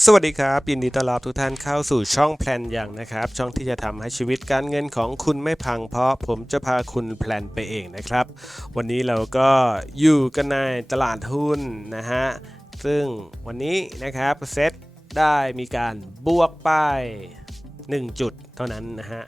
สวัสดีครับยินดีต้อนรับทุกท่านเข้าสู่ช่องแพลนอย่างนะครับ ช่องที่จะทำให้ชีวิตการเงินของคุณไม่พังเพราะผมจะพาคุณแพลนไปเองนะครับ วันนี้เราก็อยู่กันในตลาดหุ้นนะฮะซึ่งวันนี้นะครับเซตได้มีการบวกไป 1 จุดเท่านั้นนะฮะ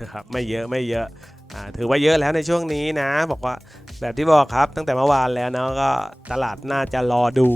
นะครับไม่เยอะไม่เยอะถือว่าเยอะแล้วในช่วงนี้นะ บอกว่าแบบที่บอกครับตั้งแต่เมื่อวานแล้วเนาะก็ตลาดน่าจะรอดู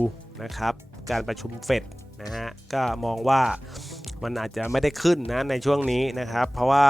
นะครับ การประชุมเฟดนะฮะก็มองว่ามันอาจจะไม่ได้ขึ้นนะในช่วงนี้นะครับ เพราะว่า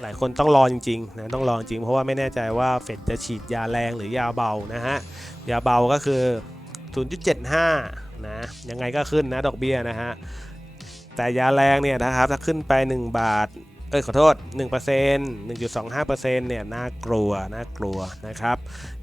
หลายคนต้องรอจริงๆนะต้องรอจริงเพราะว่าไม่แน่ใจว่าเฟดจะฉีดยาแรงหรือยาเบานะฮะยาเบาก็คือ 0.75 นะยังไงก็ขึ้นนะดอกเบี้ยนะฮะแต่ยาแรงเนี่ยนะครับถ้าขึ้นไป 1 บาท เอ้ยขอโทษ 1% 1.25%เนี่ยน่ากลัวน่ากลัวนะครับ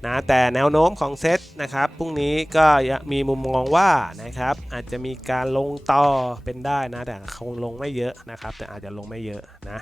นะแต่แนวโน้มของเซตนะครับพรุ่งนี้ก็ยังมีมุมมองว่านะครับอาจจะมีการลงต่อเป็นได้นะแต่คงลงไม่เยอะนะครับแต่อาจจะลงไม่เยอะนะ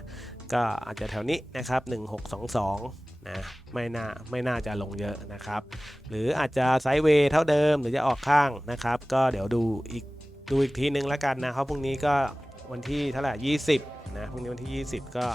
ก็อาจจะแถวนี้นะครับ 1622นะไม่น่าไม่น่าจะลงเยอะนะครับ หรืออาจจะไซด์เวย์เท่าเดิมหรือจะออกข้างนะครับ ก็เดี๋ยวดูอีกดูอีกทีนึงแล้วกันนะเพราะพรุ่งนี้ก็วันที่เท่าไหร่20 นะพรุ่งนี้วันที่ 20 ก็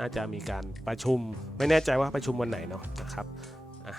น่าจะมีการประชุม ไม่แน่ใจว่าประชุมวันไหนเนาะนะครับอะ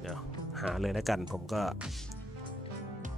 เดี๋ยวหาเลยแล้วกันผมก็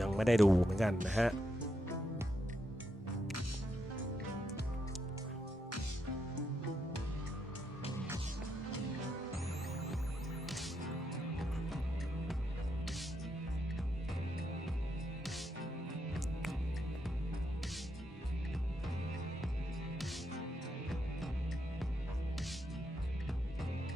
ยังไม่ได้ดูเหมือนกันนะฮะ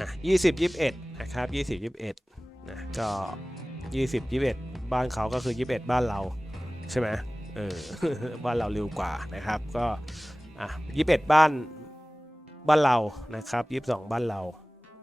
อะยี่สิบยี่สิบเอ็ดนะครับยี่สิบยี่สิบเอ็ดนะก็ยี่สิบยี่สิบเอ็ดบ้านเขาก็คือยี่สิบเอ็ดบ้านเราใช่ไหมเออบ้านเราเร็วกว่านะครับ ก็อะยี่สิบเอ็ดบ้านบ้านเรานะครับยี่สิบสองบ้านเรา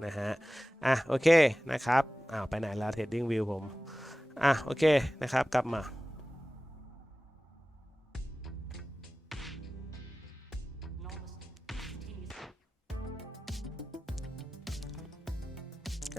นะฮะอะโอเคนะครับอ้าวไปไหนแล้ว Trading View ผมอะโอเคนะครับกลับมา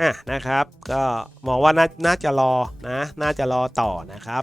อะนะครับ ก็มองว่านาน่าจะรอนะ น่าจะรอต่อนะครับ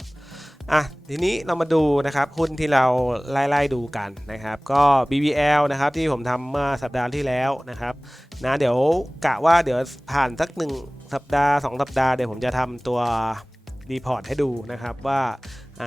อะทีนี้เรามาดูนะครับหุ้นที่เราไล่ๆดูกันนะครับก็ BBL นะครับที่ผมทำเมื่อสัปดาห์ที่แล้วนะครับนะเดี๋ยวกะว่าเดี๋ยวผ่านสักหนึ่งสัปดาห์ 2 สัปดาห์เดี๋ยวผมจะทำตัวรีพอร์ตให้ดูนะครับว่า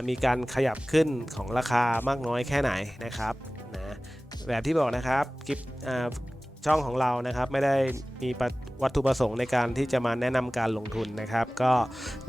มีการขยับขึ้นของราคามากน้อยแค่ไหนนะครับนะแบบที่บอกนะครับคลิปอ่า ช่องของเรานะครับไม่ได้มีวัตถุประสงค์ในการที่จะมาแนะนำการลงทุนนะครับ ก็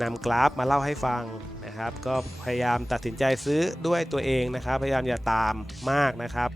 นำกราฟมาเล่าให้ฟังนะครับ ก็พยายามตัดสินใจซื้อด้วยตัวเองนะครับ พยายามอย่าตามมากนะครับ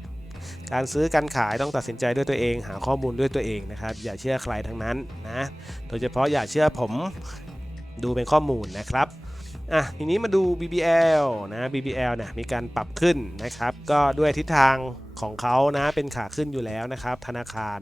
การซื้อการขายต้องตัดสินใจด้วยตัวเอง หาข้อมูลด้วยตัวเองนะครับ อย่าเชื่อใครทั้งนั้นนะ โดยเฉพาะอย่าเชื่อผมดูเป็นข้อมูลนะครับอะทีนี้มาดู BBL นะ BBL เนี่ยมีการปรับขึ้นนะครับ ก็ด้วยทิศทาง ของเขานะเป็นขาขึ้นอยู่แล้วนะครับ ธนาคาร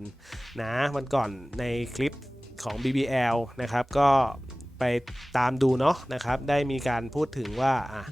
นะวันก่อนในคลิปของ BBL นะครับก็ไปตามดูเนาะนะครับ ได้มีการพูดถึงว่าอะ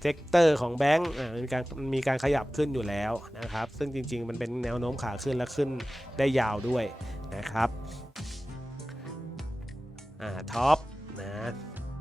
เซกเตอร์ของแบงก์มีการมีการขยับขึ้นอยู่แล้วนะครับ ซึ่งจริงๆ มันเป็นแนวโน้มขาขึ้นและขึ้นได้ยาวด้วยนะครับ อ่าท็อปนะ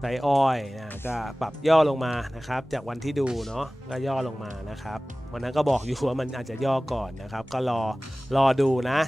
ไซอ้อยนะก็ปรับย่อลงมานะครับ จากวันที่ดูเนาะก็ย่อลงมานะครับ วันนั้นก็บอกอยู่ว่ามันอาจจะย่อก่อนนะครับ ก็รอรอดูนะ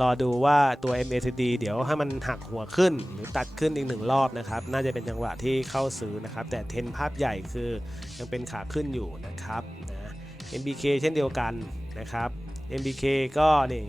รอดูว่าตัว MACD เดี๋ยวให้มันหักหัวขึ้น หรือตัดขึ้นอีกหนึ่งรอบนะครับ น่าจะเป็นจังหวะที่เข้าซื้อนะครับ แต่เทนภาพใหญ่คือยังเป็นขาขึ้นอยู่นะครับนะ MBK เช่นเดียวกันนะครับ MBK ก็นี่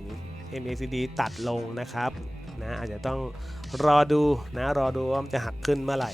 MACD ตัดลงนะครับนะอาจจะต้องรอดูนะรอดูว่ามันจะหักขึ้นเมื่อไหร่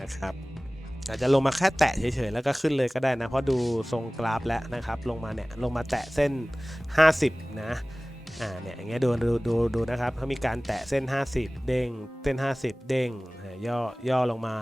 นะครับอาจจะลงมาแค่แตะเฉยๆแล้วก็ขึ้นเลยก็ได้นะ เพราะดูทรงกราฟแล้วนะครับ ลงมาเนี่ยลงมาแตะเส้น 50 นะอ่าเนี่ยอย่างเงี้ยดูดูดูดูนะครับเขามีการแตะเส้น 50 เด้งเส้น 50 เด้งย่อย่อลงมา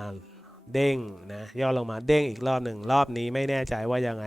เด้งนะย่อลงมาเด้งอีกรอบหนึ่งรอบนี้ไม่แน่ใจว่ายังไง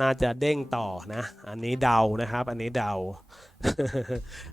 น่าจะเด้งต่อนะ อันนี้เดานะครับ อันนี้เดา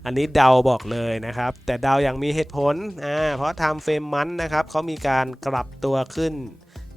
อันนี้เดาบอกเลยนะครับ แต่เดาอย่างมีเหตุผลอ่าเพราะทำเฟรมมันนะครับเขามีการกลับตัวขึ้น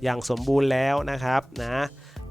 อย่างสมบูรณ์แล้วนะครับนะ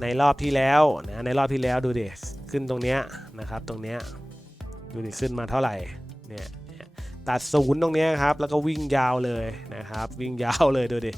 ในรอบที่แล้วนะในรอบที่แล้วดูดิขึ้นตรงเนี้ยนะครับตรงเนี้ยดูดิขึ้นมาเท่าไหร่เนี่ยตัดศูนย์ตรงเนี้ยครับแล้วก็วิ่งยาวเลยนะครับ วิ่งยาวเลยดูดิ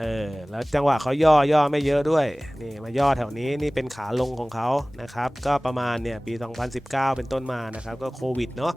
เออแล้วจังหวะเขาย่อย่อไม่เยอะด้วยนี่มาย่อแถวนี้นี่เป็นขาลงของเขานะครับ ก็ประมาณเนี่ยปี 2019 เป็นต้นมานะครับ ก็โควิดเนาะ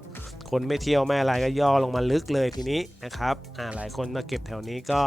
คนไม่เที่ยวไม่อะไรก็ย่อลงมาลึกเลยทีนี้นะครับอ่าหลายคนมาเก็บแถวนี้ก็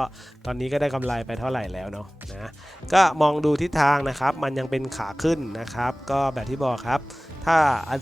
ตอนนี้ก็ได้กำไรไปเท่าไหร่แล้วเนาะนะก็มองดูทิศทางนะครับ มันยังเป็นขาขึ้นนะครับ ก็แบบที่บอกครับ ถ้า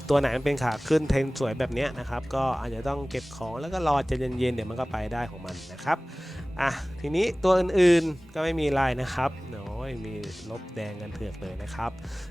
ตัวไหนมันเป็นขาขึ้นเทรนสวยแบบนี้นะครับ ก็อาจจะต้องเก็บของแล้วก็รอใจะเย็นๆเดี๋ยวมันก็ไปได้ของมันนะครับ อะทีนี้ตัวอื่นๆก็ไม่มีลายนะครับโอ้ยมีลบแดงกันเถือกเลยนะครับ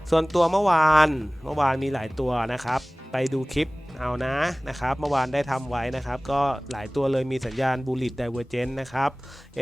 ส่วนตัวเมื่อวานเมื่อวานมีหลายตัวนะครับ ไปดูคลิปเอานะนะครับเมื่อวานได้ทำไว้นะครับ ก็หลายตัวเลยมีสัญญาณบูลลิตไดเวอร์เจนนะครับ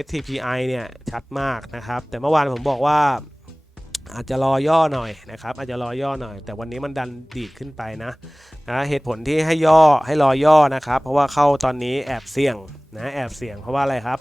STPI เนี่ยชัดมากนะครับ แต่เมื่อวานผมบอกว่า อาจจะรอย่อหน่อยนะครับอาจจะรอย่อหน่อย แต่วันนี้มันดันดีดขึ้นไปนะนะเหตุผลที่ให้ย่อให้รอย่อนะครับ เพราะว่าเข้าตอนนี้แอบเสี่ยงนะแอบเสี่ยงเพราะว่าอะไรครับ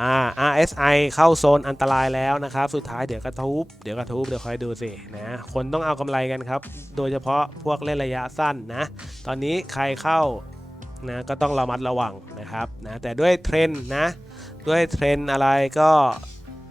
อ่า RSI เข้าโซนอันตรายแล้วนะครับ สุดท้ายเดี๋ยวกระทุบเดี๋ยวกระทุบเดี๋ยวคอยดูสินะคนต้องเอากำไรกันครับ โดยเฉพาะพวกเล่นระยะสั้นนะตอนนี้ใครเข้านะก็ต้องระมัดระวังนะครับนะแต่ด้วยเทรนด์นะด้วยเทรนด์อะไรก็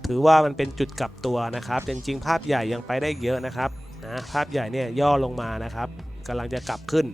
ถือว่ามันเป็นจุดกลับตัวนะครับจริงๆ ภาพใหญ่ยังไปได้เยอะนะครับนะภาพใหญ่เนี่ยย่อลงมานะครับกำลังจะกลับขึ้น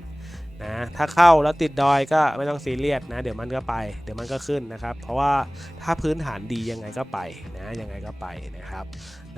นะถ้าเข้าแล้วติดดอยก็ไม่ต้องซีเรียสนะ เดี๋ยวมันก็ไป เดี๋ยวมันก็ขึ้นนะครับ เพราะว่าถ้าพื้นฐานดียังไงก็ไปนะยังไงก็ไปนะครับ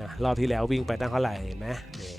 นะรอบที่แล้ววิ่งไปตั้งเท่าไหร่เห็นไหมนี่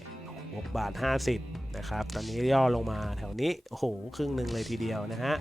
หกบาท 50นะครับตอนนี้ย่อลงมาแถวนี้โอ้โหครึ่งหนึ่งเลยทีเดียวนะฮะ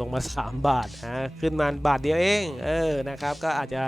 ลงมา 3 บาทนะขึ้นมาบาทเดียวเองเออนะครับก็อาจจะ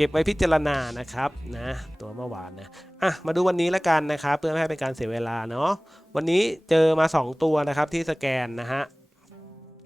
เก็บไว้พิจารณานะครับนะตัวเมื่อวานนะอะมาดูวันนี้ละกันนะครับ เพื่อไม่ให้เป็นการเสียเวลาเนาะวันนี้เจอมา 2 ตัวนะครับที่สแกนนะฮะ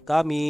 ก็มี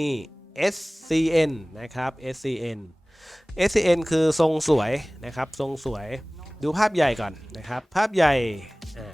SCN นะครับ SCN SCN คือทรงสวยนะครับทรงสวยดูภาพใหญ่ก่อนนะครับ ภาพใหญ่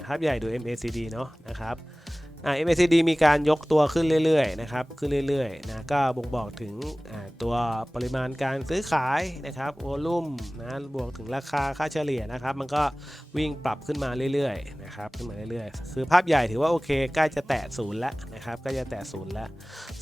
ภาพใหญ่ดู MACD เนาะนะครับ อ่า MACD มีการยกตัวขึ้นเรื่อยๆนะครับขึ้นเรื่อยๆนะก็บ่งบอกถึงตัวปริมาณการซื้อขายนะครับโวลุ่มนะบวกถึงราคาค่าเฉลี่ยนะครับ มันก็วิ่งปรับขึ้นมาเรื่อยๆนะครับขึ้นมาเรื่อยๆ คือภาพใหญ่ถือว่าโอเคใกล้จะแตะศูนย์แล้วนะครับใกล้จะแตะศูนย์แล้ว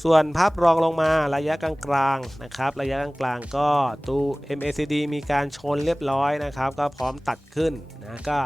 ส่วนภาพรองลงมาระยะกลางๆนะครับระยะกลางๆก็ตู้ MACD มีการชนเรียบร้อยนะครับ ก็พร้อมตัดขึ้นนะก็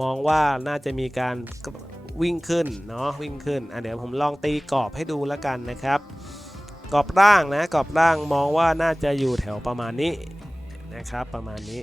มองว่าน่าจะมีการ วิ่งขึ้นเนาะวิ่งขึ้นอะเดี๋ยวผมลองตีกรอบให้ดูแล้วกันนะครับกรอบร่างนะกรอบร่างมองว่าน่าจะอยู่แถวประมาณนี้นะครับประมาณนี้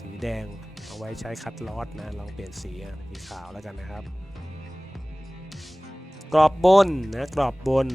สีแดงเอาไว้ใช้คัดลอสนะลองเปลี่ยนสีสีขาวแล้วกันนะครับ กรอบบนนะกรอบบน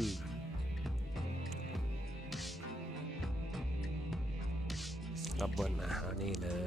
กรอบบนอะนี่เลย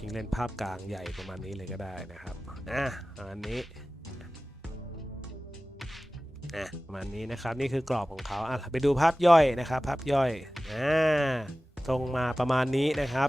จริงเล่นภาพกลางใหญ่ประมาณนี้เลยก็ได้นะครับอะอันนี้อะประมาณนี้นะครับนี่คือกรอบของเขาอะไปดูภาพย่อยนะครับภาพย่อยอ่าตรงมาประมาณนี้นะครับ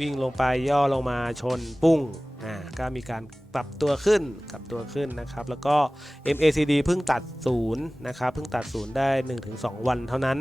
วิ่งลงไปย่อลงมาชนปุ้งอ่าก็มีการปรับตัวขึ้นกลับตัวขึ้นนะครับ แล้วก็ MACD เพิ่งตัดศูนย์นะครับเพิ่งตัดศูนย์ได้ 1-2 วันเท่านั้น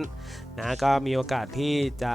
นะก็มีโอกาสที่จะ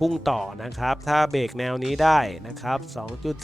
พุ่งต่อนะครับ ถ้าเบรกแนวนี้ได้นะครับ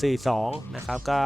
2.42 นะครับ ก็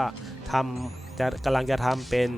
ทำจะกำลังจะทำเป็น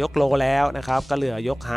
ยกโลแล้วนะครับ ก็เหลือยกไฮ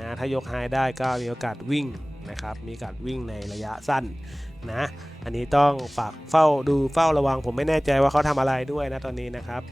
นะถ้ายกไฮได้ก็มีโอกาสวิ่งนะครับ มีโอกาสวิ่งในระยะสั้นนะ อันนี้ต้องฝากเฝ้าดูเฝ้าระวังผมไม่แน่ใจว่าเขาทำอะไรด้วยนะตอนนี้นะครับ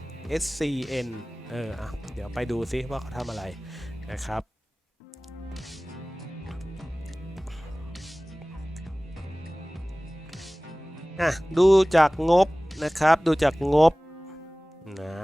SCN เอออะเดี๋ยวไปดูซิว่าเขาทำอะไรนะครับ อะดูจากงบนะครับดูจากงบนะ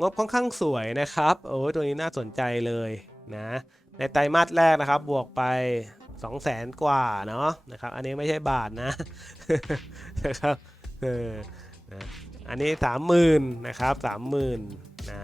งบค่อนข้างสวยนะครับโอ้ยตัวนี้น่าสนใจเลยนะในไตรมาสแรกนะครับบวกไป 2 0 0แสนกว่าเนาะนะครับอันนี้ไม่ใช่บาทนะนะครับเออนะอันนี้ 30,000นะครับ30,000นะ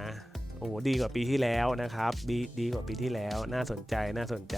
โอ้ดีกว่าปีที่แล้วนะครับดีดีกว่าปีที่แล้วน่าสนใจน่าสนใจ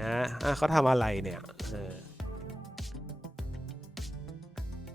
นะอะเขาทำอะไรเนี่ยเออ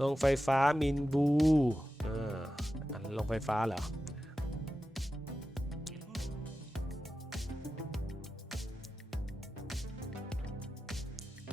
โรงไฟฟ้ามินบูอออันโรงไฟฟ้าเหรอ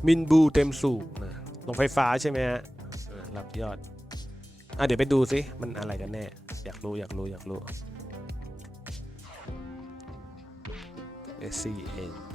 มินบูเต็มสูบนะโรงไฟฟ้าใช่ไหมฮะรับยอด อะเดี๋ยวไปดูสิ มันอะไรกันแน่ อยากรู้อยากรู้อยากรู้ SCN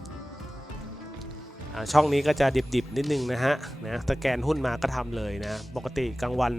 ช่องนี้ก็จะดิบๆนิดนึงนะฮะนะสแกนหุ้นมาก็ทำเลยนะ ปกติกลางวัน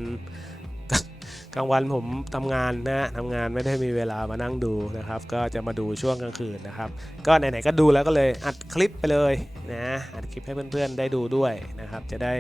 กลางวันผมทำงานนะทำงานไม่ได้มีเวลามานั่งดูนะครับ ก็จะมาดูช่วงกลางคืนนะครับ ก็ไหนๆก็ดูแล้วก็เลยอัดคลิปไปเลยนะอัดคลิปให้เพื่อนๆได้ดูด้วยนะครับ จะได้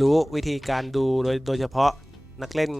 รู้วิธีการดูโดยโดยเฉพาะนักเล่น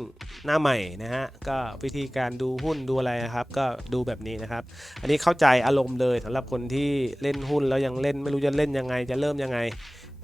หน้าใหม่นะฮะก็วิธีการดูหุ้นดูอะไรนะครับ ก็ดูแบบนี้นะครับ อันนี้เข้าใจอารมณ์เลยสำหรับคนที่เล่นหุ้นแล้วยังเล่นไม่รู้จะเล่นยังไงจะเริ่มยังไง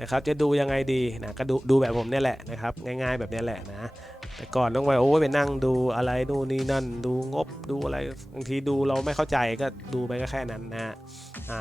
นะครับจะดูยังไงดีนะก็ดูดูแบบผมเนี่ยแหละนะครับง่ายๆแบบนี้แหละนะแต่ก่อนต้องไปโอ้ยไปนั่งดูอะไรนู่นนี่นั่น ดูงบดูอะไรบางทีดูเราไม่เข้าใจก็ดูไปก็แค่นั้นนะฮะอะ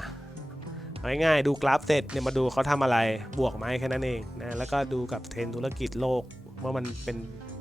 ง่ายๆดูกราฟเสร็จเนี่ยมาดูเขาทำอะไรบวกไหมแค่นั้นเองนะแล้วก็ดูกับเทรนด์ธุรกิจโลกว่ามันเป็น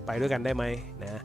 ไปด้วยกันได้ไหมนะ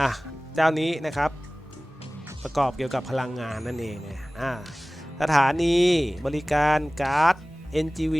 อะเจ้านี้นะครับ ประกอบเกี่ยวกับพลังงานนั่นเองเนี่ยอะสถานีบริการการ์ด NGV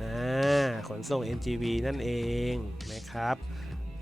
นะขนส่ง NGV นั่นเองนะครับ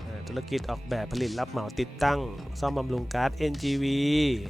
อ่าธุรกิจออกแบบผลิตรับเหมาติดตั้ง ซ่อมบำรุงการ์ด NGV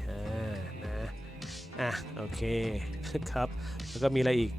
อ่านะอะโอเคครับ แล้วก็มีอะไรอีก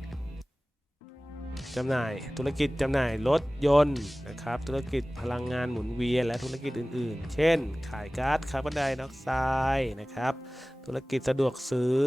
จำหน่าย ธุรกิจจำหน่ายรถยนต์นะครับ ธุรกิจพลังงานหมุนเวียนและธุรกิจอื่น ๆ เช่น ขายก๊าซคาร์บอนไดออกไซด์นะครับ ธุรกิจสะดวกซื้อ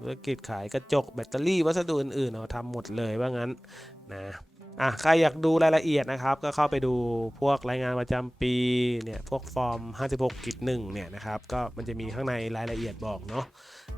ธุรกิจขายกระจกแบตเตอรี่วัสดุอื่น ๆ เราทำหมดเลยว่างั้นนะ อะใครอยากดูรายละเอียดนะครับ ก็เข้าไปดูพวกรายงานประจำปีเนี่ยพวกฟอร์ม 56กิจหนึ่งเนี่ยนะครับก็มันจะมีข้างในรายละเอียดบอกเนาะ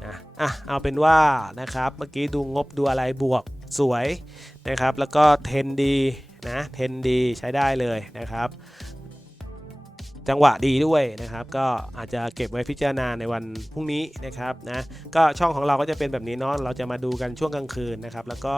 นะอะเอาเป็นว่านะครับเมื่อกี้ดูงบดูอะไรบวกสวยนะครับ แล้วก็เทนดีนะเทนดีใช้ได้เลยนะครับจังหวะดีด้วยนะครับ ก็อาจจะเก็บไว้พิจารณาในวันพรุ่งนี้นะครับนะก็ช่องของเราก็จะเป็นแบบนี้เนาะเราจะมาดูกันช่วงกลางคืนนะครับ แล้วก็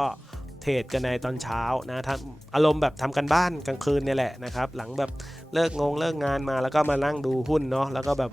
เทรดกันในตอนเช้านะทำอารมณ์แบบทำกันบ้านกลางคืนเนี่ยแหละนะครับ หลังแบบเลิกงงเลิกงานมาแล้วก็มานั่งดูหุ้นเนาะแล้วก็แบบ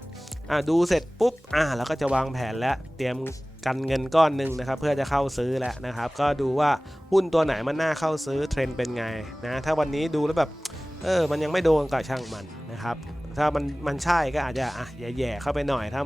อะดูเสร็จปุ๊บอะเราก็จะวางแผนแล้วเตรียมกันเงินก้อนหนึ่งนะครับ เพื่อจะเข้าซื้อแล้วนะครับ ก็ดูว่าหุ้นตัวไหนมันน่าเข้าซื้อเทรนด์เป็นไงนะถ้าวันนี้ดูแล้วแบบเออ มันยังไม่โดนก็ช่างมันนะครับ ถ้ามันมันใช่ก็อาจจะอะแย่ๆเข้าไปหน่อยถ้า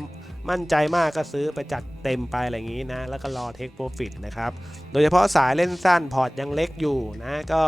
มั่นใจมากก็ซื้อไปจัดเต็มไปอะไรอย่างนี้นะ แล้วก็รอเทคโปรฟิตนะครับ โดยเฉพาะสายเล่นสั้นพอร์ตยังเล็กอยู่นะก็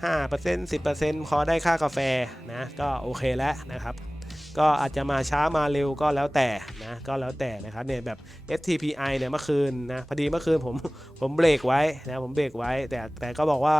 5% 10%พอได้ค่ากาแฟนะก็โอเคแล้วนะครับ ก็อาจจะมาช้ามาเร็วก็แล้วแต่นะก็แล้วแต่นะครับเนี่ยแบบ FTPI เนี่ยเมื่อคืนนะพอดีเมื่อคืนผมผมเบรกไว้นะผมเบรกไว้แต่แต่ก็บอกว่า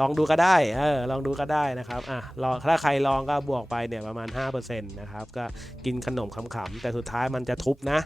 ลองดูก็ได้เออลองดูก็ได้นะครับอะลองถ้าใครลองก็บวกไปเนี่ยประมาณ 5%นะครับก็กินขนมขำๆแต่สุดท้ายมันจะทุบนะ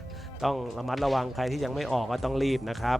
ต้องระมัดระวังใครที่ยังไม่ออกก็ต้องรีบนะครับ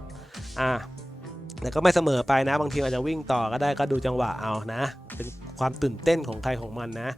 อะ แต่ก็ไม่เสมอไปนะ บางทีอาจจะวิ่งต่อก็ได้ก็ดูจังหวะเอานะ เป็นความตื่นเต้นของใครของมันนะ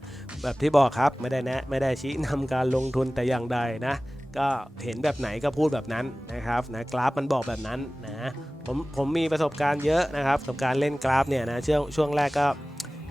แบบที่บอกครับไม่ได้แนะไม่ได้ชี้นำการลงทุนแต่อย่างใดนะ ก็เห็นแบบไหนก็พูดแบบนั้นนะครับนะกราฟมันบอกแบบนั้นนะผมผมมีประสบการณ์เยอะนะครับประสบการเล่นกราฟเนี่ยนะช่วงช่วงแรกก็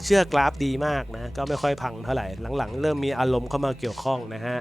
เชื่อกราฟดีมากนะ ก็ไม่ค่อยพังเท่าไหร่หลังๆ เริ่มมีอารมณ์เข้ามาเกี่ยวข้องนะฮะ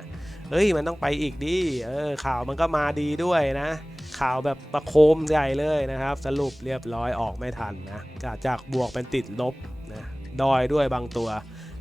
เฮ้ยมันต้องไปอีกดิเออข่าวมันก็มาดีด้วยนะ ข่าวแบบประโคมใหญ่เลยนะครับ สรุปเรียบร้อยออกไม่ทันนะก็จากบวกเป็นติดลบนะดอยด้วยบางตัว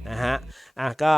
นะฮะอะก็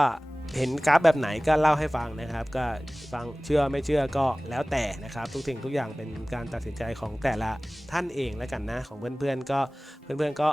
เห็นกราฟแบบไหนก็เล่าให้ฟังนะครับ ก็ฟังเชื่อไม่เชื่อก็แล้วแต่นะครับ ทุกสิ่งทุกอย่างเป็นการตัดสินใจของแต่ละท่านเองแล้วกันนะ ของเพื่อนๆก็เพื่อนๆก็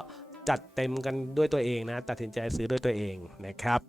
จัดเต็มกันด้วยตัวเองนะ ตัดสินใจซื้อด้วยตัวเองนะครับ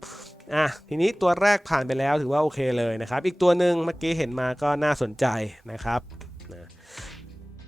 อะทีนี้ตัวแรกผ่านไปแล้วถือว่าโอเคเลยนะครับ อีกตัวหนึ่งเมื่อกี้เห็นมาก็น่าสนใจนะครับ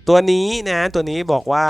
ตัวนี้นะตัวนี้บอกว่า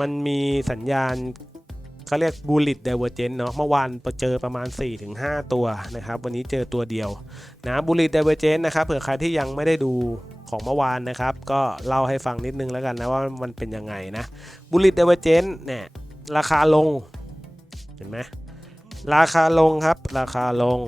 มันมีสัญญาณเขาเรียก bullet divergence เนาะเมื่อวานเจอประมาณ 4-5 ตัวนะครับ วันนี้เจอตัวเดียวนะ bullet divergence นะครับเผื่อใครที่ยังไม่ได้ดูของเมื่อวานนะครับ ก็เล่าให้ฟังนิดนึงแล้วกันนะว่ามันเป็นยังไงนะ bullet divergence เนี่ยราคาลงเห็นไหมราคาลงครับ ราคาลง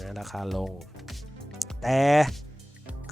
นะราคาลง แต่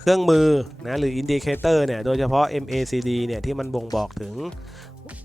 เครื่องมือนะหรืออินดิเคเตอร์เนี่ยโดยเฉพาะ MACD เนี่ยที่มันบ่งบอกถึง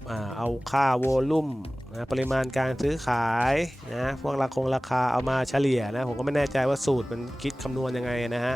อเอาค่าโวลุ่มนะปริมาณการซื้อขายนะพวกราคงราคาเอามาเฉลี่ยนะผมก็ไม่แน่ใจว่าสูตรมันคิดคำนวณยังไงนะฮะ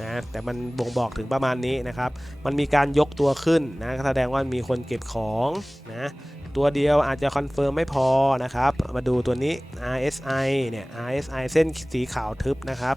นะแต่มันบ่งบอกถึงประมาณนี้นะครับ มันมีการยกตัวขึ้นนะแสดงว่ามีคนเก็บของนะตัวเดียวอาจจะคอนเฟิร์มไม่พอนะครับ มาดูตัวนี้ RSI เนี่ย RSI เส้นสีขาวทึบนะครับ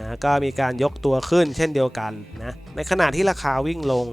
นะก็มีการยกตัวขึ้นเช่นเดียวกันนะในขณะที่ราคาวิ่งลง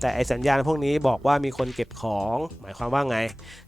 แต่ไอสัญญาณพวกนี้บอกว่ามีคนเก็บของ หมายความว่าไง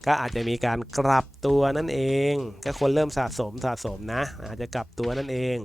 ก็อาจจะมีการกลับตัวนั่นเอง ก็คนเริ่มสะสมสะสมนะอาจจะกลับตัวนั่นเอง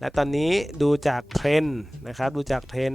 และตอนนี้ดูจากเทรนนะครับดูจากเทรน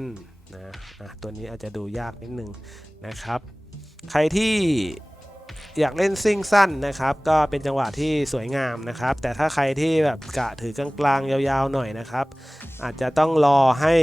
นะตัวนี้อาจจะดูยากนิดนึงนะครับ ใครที่ อยากเล่นซิ่งสั้นนะครับ ก็เป็นจังหวะที่สวยงามนะครับ แต่ถ้าใครที่แบบกะถือกลางๆยาวๆหน่อยนะครับ อาจจะต้องรอให้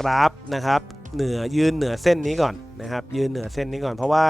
กราฟนะครับเหนือยืนเหนือเส้นนี้ก่อนนะครับ ยืนเหนือเส้นนี้ก่อน เพราะว่า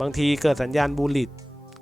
บางทีเกิดสัญญาณบูลลิต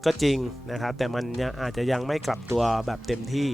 ก็จริงนะครับ แต่มันอาจจะยังไม่กลับตัวแบบเต็มที่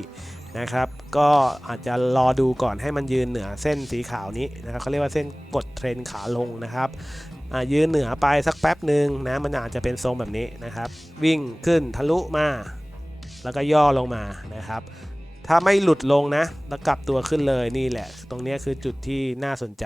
นะครับ ก็อาจจะรอดูก่อนให้มันยืนเหนือเส้นสีขาวนี้นะครับเขาเรียกว่าเส้นกดเทรนขาลงนะครับ ยืนเหนือไปสักแป๊บหนึ่งนะมันอาจจะเป็นทรงแบบนี้นะครับ วิ่งขึ้นทะลุมา แล้วก็ย่อลงมานะครับ ถ้าไม่หลุดลงนะแล้วกลับตัวขึ้นเลยนี่แหละ ตรงนี้คือจุดที่น่าสนใจ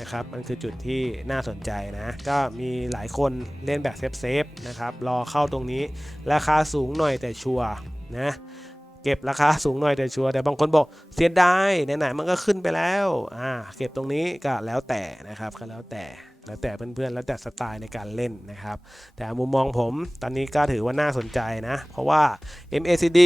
นะครับ มันคือจุดที่น่าสนใจนะ ก็มีหลายคนเล่นแบบเซฟเซฟๆนะครับ รอเข้าตรงนี้ ราคาสูงหน่อยแต่ชัวร์นะเก็บราคาสูงหน่อยแต่ชัวร์แต่บางคนบอกเสียดายไหนๆมันก็ขึ้นไปแล้วอ่าเก็บตรงนี้ก็แล้วแต่นะครับก็แล้วแต่ แล้วแต่เพื่อนๆ แล้วแต่สไตล์ในการเล่นนะครับ แต่มุมมองผมตอนนี้ก็ถือว่าน่าสนใจนะ เพราะว่า MACD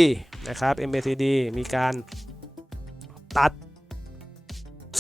นะครับ MACD มีการตัด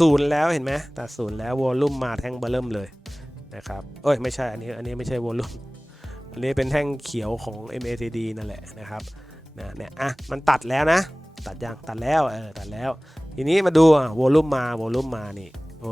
ศูนย์แล้วเห็นไหมตัดศูนย์แล้ววอลลุ่มมาแท่งเบอเริ่มเลยนะครับเอ้ยไม่ใช่อันนี้อันนี้ไม่ใช่วอลลุ่มอันนี้เป็นแท่งเขียวของ MACD นั่นแหละนะครับนะเนี่ยอะมันตัดแล้วนะ ตัดยังตัดแล้วเออตัดแล้ว ทีนี้มาดูอะวอลลุ่มมาวอลลุ่มมานี่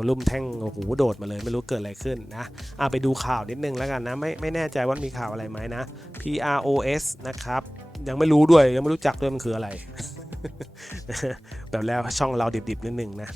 ลุ่มแท่งโอ้โหโดดมาเลยไม่รู้เกิดอะไรขึ้นนะอะไปดูข่าวนิดนึงแล้วกันนะไม่ไม่แน่ใจว่ามีข่าวอะไรไหมนะ PROS นะครับยังไม่รู้ด้วยยังไม่รู้จักด้วยมันคืออะไร แบบแล้วช่องเราดิบๆนิดนึงนะ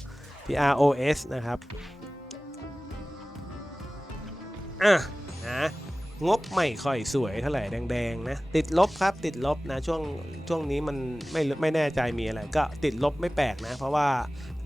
PROS นะครับอะนะ งบไม่ค่อยสวยเท่าไหร่แดงๆนะติดลบครับติดลบนะช่วงช่วงนี้มันไม่ไม่แน่ใจมีอะไร ก็ติดลบไม่แปลกนะ เพราะว่า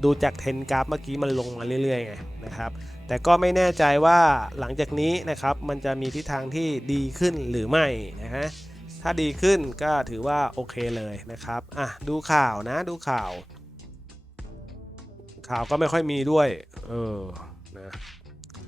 ดูจากเทนกราฟเมื่อกี้มันลงมาเรื่อยๆไงนะครับแต่ก็ไม่แน่ใจว่าหลังจากนี้นะครับมันจะมีทิศทางที่ดีขึ้นหรือไม่นะฮะถ้าดีขึ้นก็ถือว่าโอเคเลยนะครับอะดูข่าวนะดูข่าว ข่าวก็ไม่ค่อยมีด้วยเออนะ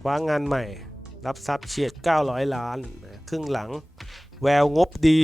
คว้างงานใหม่ รับทรัพย์เฉียด 900 ล้าน ครึ่งหลัง แววงบดี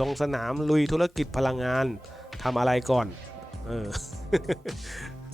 ลงสนามลุยธุรกิจพลังงานทำอะไรก่อนออ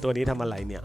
ตัวนี้ทำอะไรเนี่ย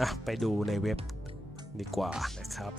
อะไปดูในเว็บดีกว่านะครับ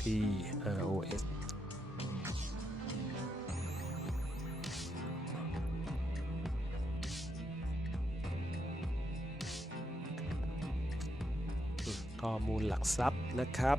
P ข้อมูลหลักทรัพย์นะครับ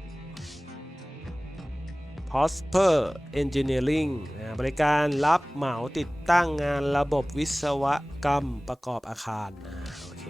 Prosper Engineering อ่าบริการรับเหมาติดตั้งงานระบบวิศวกรรมประกอบอาคารอ่าโอเค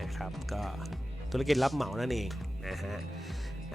นะครับก็ธุรกิจรับเหมานั่นเองนะฮะ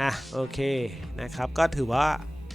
อะโอเคนะครับก็ถือว่า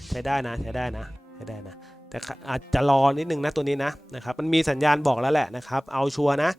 ใช้ได้นะใช้ได้นะใช้ได้นะ แต่อาจจะรอนิดนึงนะตัวนี้นะนะครับมันมีสัญญาณบอกแล้วแหละนะครับ เอาชัวร์นะ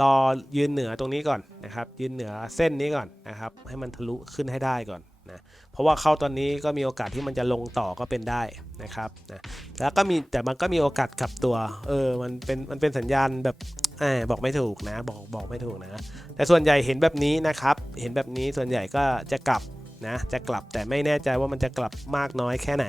รอยืนเหนือตรงนี้ก่อนนะครับยืนเหนือเส้นนี้ก่อนนะครับให้มันทะลุขึ้นให้ได้ก่อนนะเพราะว่าเข้าตอนนี้ก็มีโอกาสที่มันจะลงต่อก็เป็นได้นะครับนะแล้วก็มีแต่มันก็มีโอกาสกลับตัวเออมันเป็นมันเป็นสัญญาณแบบอบบอกไม่ถูกนะบอกบอกไม่ถูกนะแต่ส่วนใหญ่เห็นแบบนี้นะครับ เห็นแบบนี้ส่วนใหญ่ก็จะกลับ นะจะกลับแต่ไม่แน่ใจว่ามันจะกลับมากน้อยแค่ไหน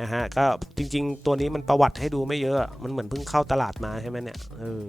นะฮะก็จริง ๆ ตัวนี้มันประวัติให้ดูไม่เยอะมันเหมือนเพิ่งเข้าตลาดมาใช่ไหมเนี่ยเออ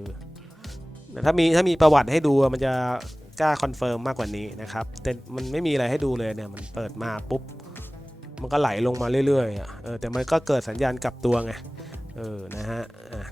แต่ถ้ามีถ้ามีประวัติให้ดูมันจะกล้าคอนเฟิร์มมากกว่านี้นะครับแต่มันไม่มีอะไรให้ดูเลยเนี่ยมันเปิดมาปุ๊บมันก็ไหลลงมาเรื่อยๆอะเออแต่มันก็เกิดสัญญาณกลับตัวไง เออ นะฮะ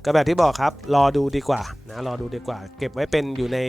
ก็แบบที่บอกครับ รอดูดีกว่านะ รอดูดีกว่า เก็บไว้เป็นอยู่ใน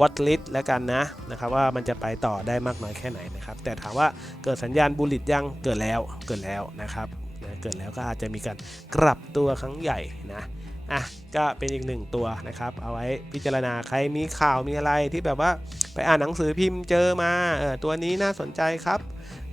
วัดลิสแล้วกันนะ นะครับ ว่ามันจะไปต่อได้มากน้อยแค่ไหนนะครับ แต่ถามว่าเกิดสัญญาณบูลลิตยัง เกิดแล้ว เกิดแล้วนะครับนะเกิดแล้วก็อาจจะมีการกลับตัวครั้งใหญ่นะ อะก็เป็นอีกหนึ่งตัวนะครับ เอาไว้พิจารณาใครมีข่าวมีอะไรที่แบบว่าไปอ่านหนังสือพิมพ์เจอมาเออตัวนี้น่าสนใจครับ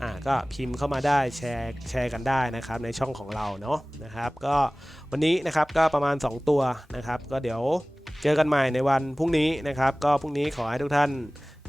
อ่าก็พิมพ์เข้ามาได้แชร์แชร์กันได้นะครับในช่องของเราเนาะนะครับ ก็วันนี้นะครับก็ประมาณ 2 ตัวนะครับ ก็เดี๋ยวเจอกันใหม่ในวันพรุ่งนี้นะครับ ก็พรุ่งนี้ขอให้ทุกท่าน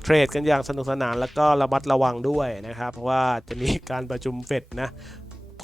เทรดกันอย่างสนุกสนานแล้วก็ระมัดระวังด้วยนะครับ เพราะว่าจะมีการประชุมเฟดนะ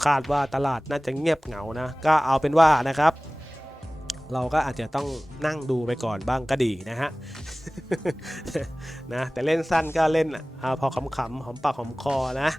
คาดว่าตลาดน่าจะเงียบเหงานะก็เอาเป็นว่านะครับ เราก็อาจจะต้องนั่งดูไปก่อนบ้างก็ดีนะฮะนะแต่เล่นสั้นก็เล่นเอาพอขำๆหอมปากหอมคอนะ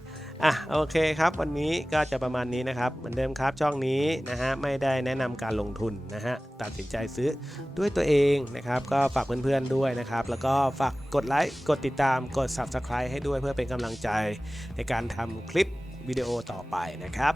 อะโอเคครับวันนี้ก็จะประมาณนี้นะครับเหมือนเดิมครับช่องนี้นะฮะไม่ได้แนะนำการลงทุนนะฮะตัดสินใจซื้อด้วยตัวเองนะครับก็ฝากเพื่อนๆด้วยนะครับแล้วก็ฝากกดไลค์กดติดตามกด Subscribe ให้ด้วยเพื่อเป็นกำลังใจในการทำคลิปวิดีโอต่อไปนะครับ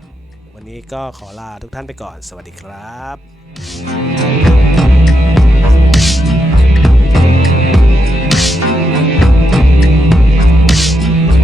วันนี้ก็ขอลาทุกท่านไปก่อน สวัสดีครับ Thank you.